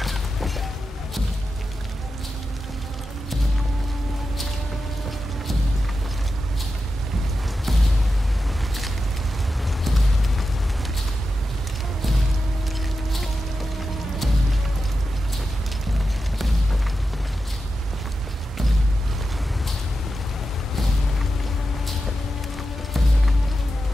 it.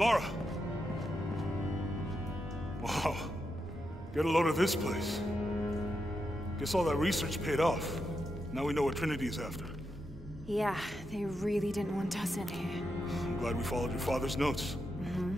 Lara! Wow. Get a load of this place. Guess all that research paid off. Now we know what Trinity is after. Yeah, they really didn't want us in here. I'm glad we followed your father's notes. Mm-hmm.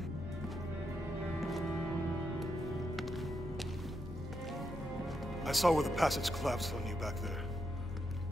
I saw where the passage collapsed on you back there.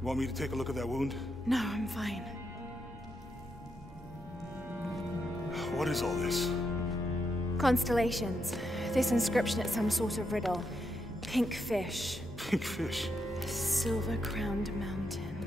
You want me to take a look at that wound? No, I'm fine. What is all this? Constellations. This inscription is some sort of riddle. Pink fish. Pink fish. Silver crowned mountain.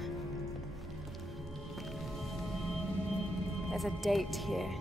There's a date here.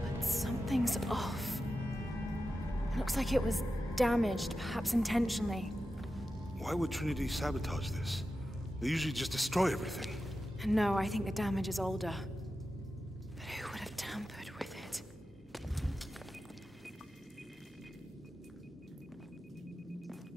But something's off. It Looks like it was damaged, perhaps intentionally. Why would Trinity sabotage this? They usually just destroy everything. No, I think the damage is older. But who would have tampered with it?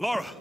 Lara!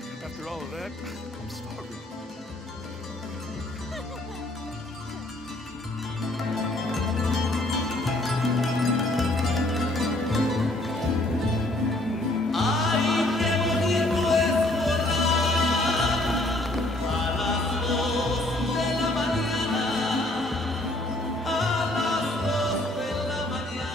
After all of that, I'm starving.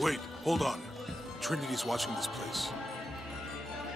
Wait, hold on. Trinity's watching this place.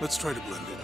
Let's try to blend in.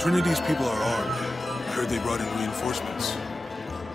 Trinity's people are armed. I heard they brought in reinforcements.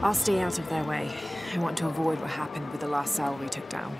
I'll stay out of their way. I want to avoid what happened with the last cell we took down.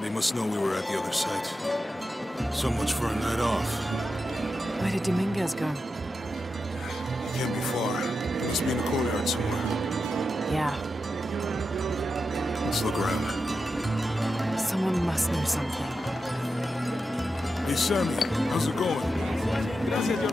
They must know we were at the other site. So much for a night off. Where did Dominguez go? Can't be far. He must be in the courtyard somewhere. Yeah, Let's look around. someone must know something. Hey, Sammy, how's it going? Gracias,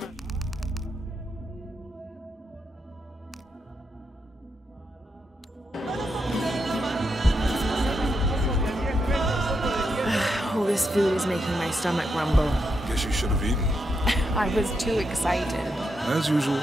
All this food is making my stomach rumble. Guess you should have eaten. I was too excited. As usual.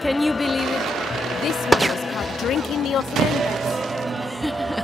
Can you believe it? This one was caught drinking the ofrendas.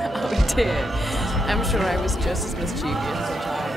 Oh dear. I'm sure I was just as mischievous as I.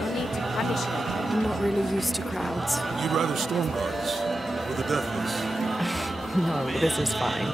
No need to punish him. I'm not really used to crowds. You'd rather storm guards or the deathless. No, this is fine.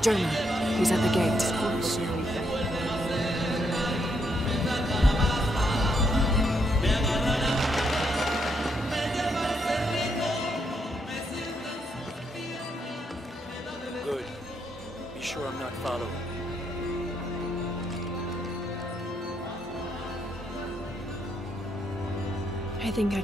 Jonah, he's at the gate.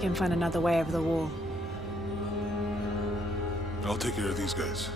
Can find another way over the wall. I'll take care of these guys.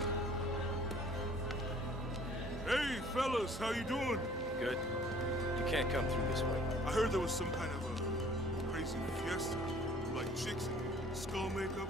Hey, fellas, how you doing? Good. You can't come through this way. I heard there was some kind of a crazy fiesta, like chicks in skull makeup.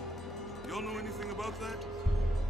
Y'all know anything about that?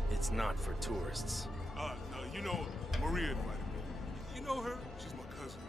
It's not for tourists. Uh, no, you know, Maria invited me. You know her? She's my cousin.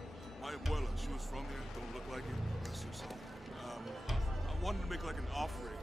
My abuela, she was from there. Don't look like it. Bless her soul. I wanted to make like an offering.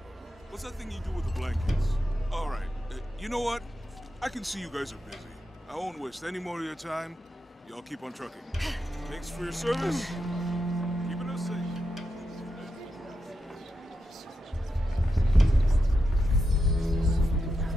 What's that thing you do with the blankets? All right. Uh, you know what? I can see you guys are busy. I won't waste any more of your time. Y'all keep on trucking. Thanks for your service. Keeping us safe.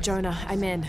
Jonah, I'm in.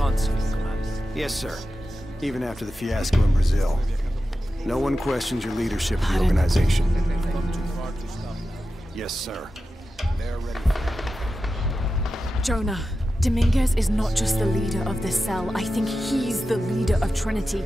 Consul, Commander? Yes, sir. Even after the fiasco in Brazil. No one questions your leadership of the organization. Come too far to stop. Yes, sir. They're ready. Jonah, Dominguez is not just the leader of the cell. I think he's the leader of Trinity.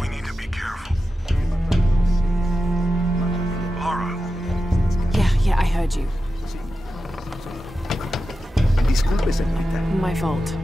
We need to be careful. Lara, Yeah, yeah, I heard you. Disculpe, señorita. My fault.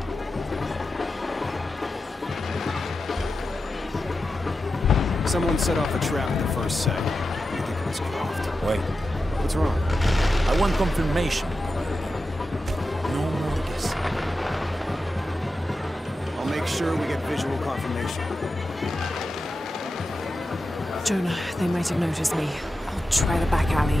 Jonah, they might have noticed me. I'll try the back alley.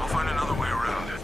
I'll find another way around it.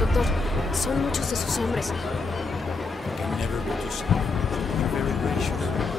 Doctor, son muchos esos hombres. Can never be too safe. You're very gracious.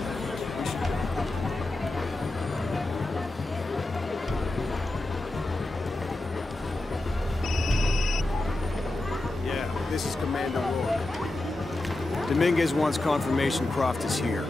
Commander Rourke. Dominguez wants confirmation Croft is here.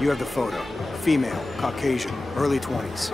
You have the photo. Female, Caucasian, early 20s.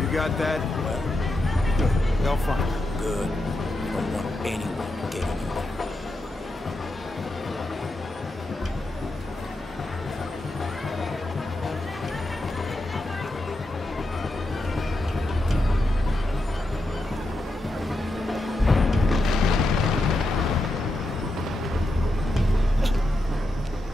You got that? Good. They'll find her. Good. I don't want anyone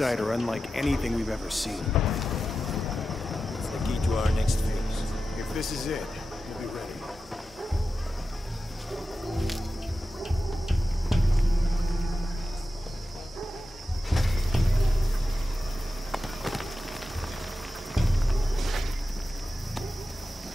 readings at the site are unlike anything we've ever seen. It's the key to our next phase. If this is it, we'll be ready.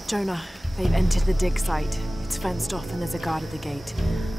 Jonah, they've entered the dig site. It's fenced off and there's a guard at the gate.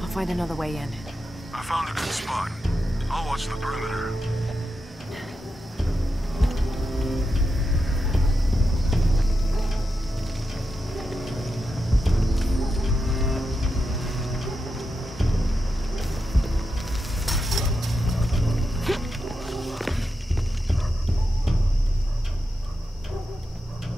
I'll find another way in. I found a good spot. I'll watch the perimeter.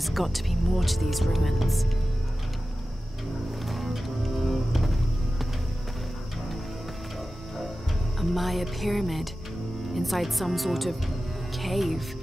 There's got to be more to these ruins. A Maya pyramid inside some sort of cave.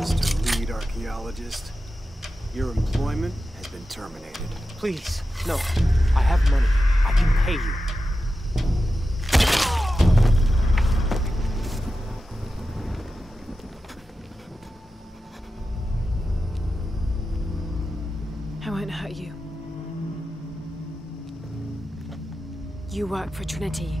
Work for Trinity.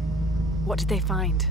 What did they find?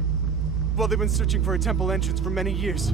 Well, they've been searching for a temple entrance for many years.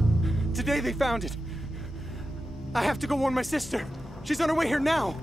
Today they found it. I have to go warn my sister. She's on her way here now.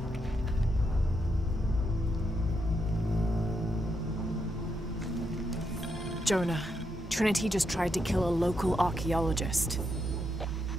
Jonah, Trinity just tried to kill a local archaeologist.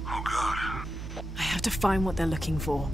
Oh god. I have to find what they're looking for.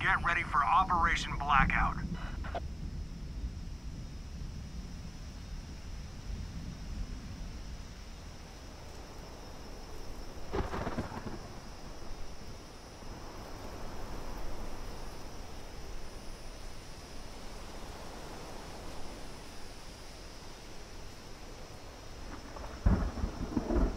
Get ready for Operation Blackout.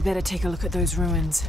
Better take a look at those ruins.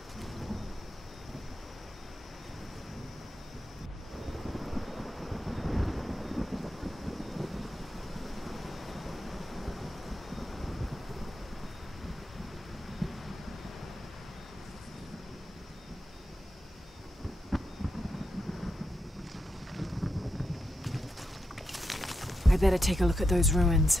Better take a look at those ruins.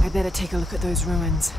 I better take a look at those ruins.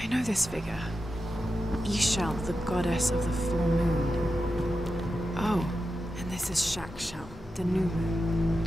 I know this figure. Ix Chel, the goddess of the full moon. Oh, and this is Chak Chel, the new moon.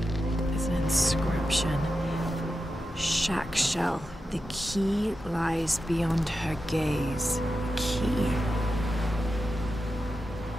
There's an inscription. Chak Chel, the key lies beyond her gaze. Key.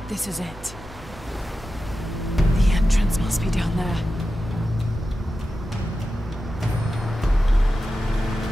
This is it. The entrance must be down there.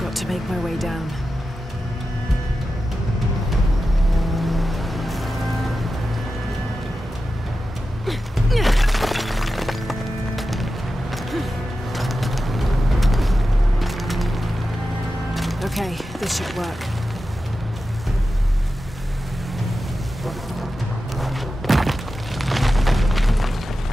Got to make my way down.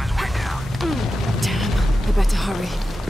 on his way down. Hmm. Damn, I better hurry.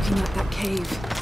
Looking at that cave.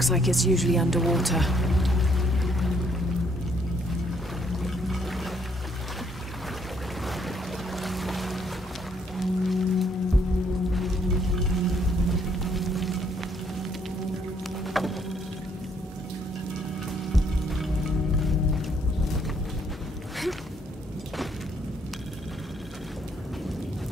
Looks like it's usually underwater.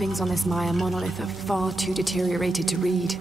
Carvings on this Maya monolith are far too deteriorated to read.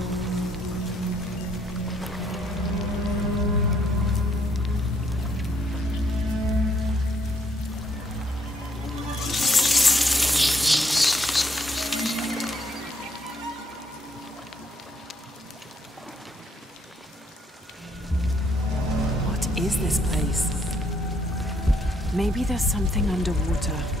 Something underwater.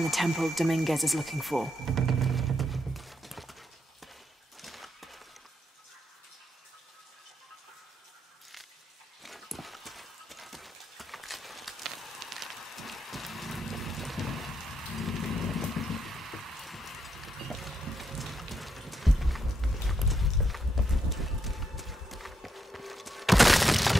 Find the temple Dominguez is looking for.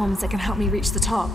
Platforms that can help me reach the top.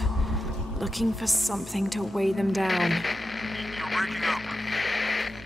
Looking for something to weigh them down. You're breaking up.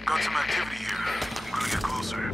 Got some activity here. I'm gonna get closer.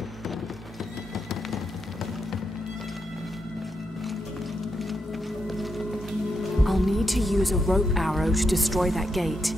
I'll need to use a rope arrow to destroy that gate.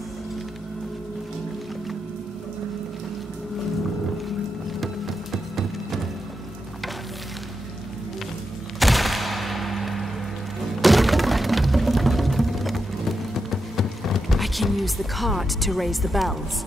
The cart to raise the bells.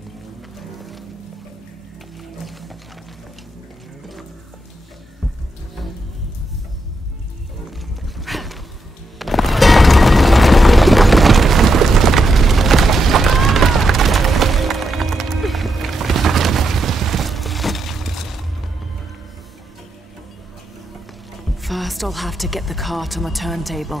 To get the cart on the turntable.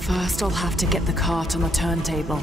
First, I'll have to get the cart on the turntable.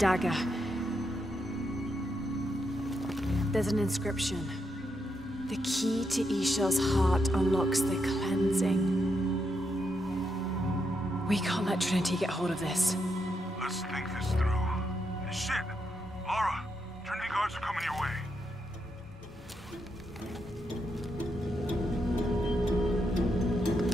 Dagger. There's an inscription. The key to Ix Chel's heart unlocks the cleansing. We can't let Trinity get hold of this. Let's think this through. Shit!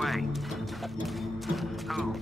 They're on their way. Who?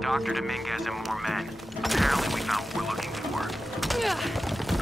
Dr. Dominguez and more men. Apparently we found what we're looking for.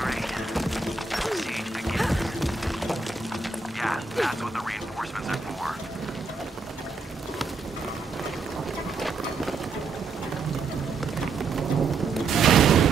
Great. Siege begins. Yeah, that's what the reinforcements are for.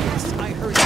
Yes, I heard you.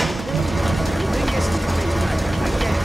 Dominguez is coming tonight. I get it.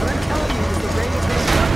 What I'm telling you is the rain is gonna start.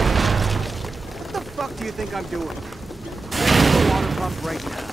What the fuck do you think I'm doing? The water pump right now.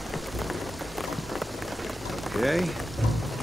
Okay.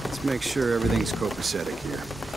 Let's make sure everything's copacetic here.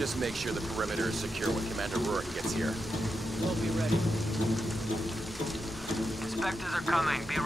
Just make sure the perimeter is secure when Commander Rourke gets here. We'll be ready. Inspectors are coming. Be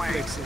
I'll fix it.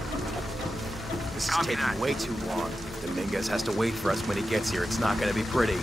This is Copy taking that. way too long. Dominguez has to wait for us when he gets here. It's not gonna be pretty.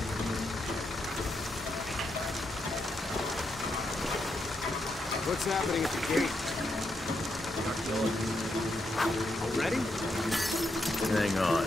What's happening at the gate? Already? Hang on.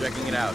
Checking it out.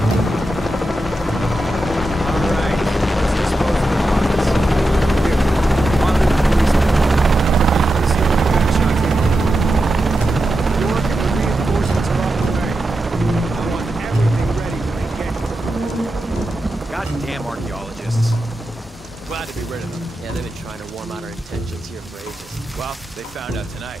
here for ages. Well, they found out tonight.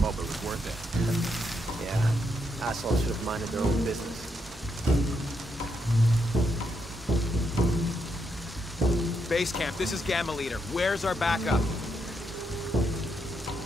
Hope it was worth it. yeah, assholes should have minded their own business. Base camp, this is Gamma Leader. Where's our backup?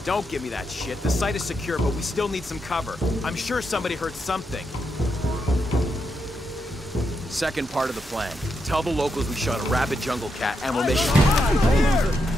Don't give me that shit. The site is secure, but we still need some cover. I'm sure somebody heard something. Second part of the plan. Tell the locals we shot a rabid jungle cat and we'll make-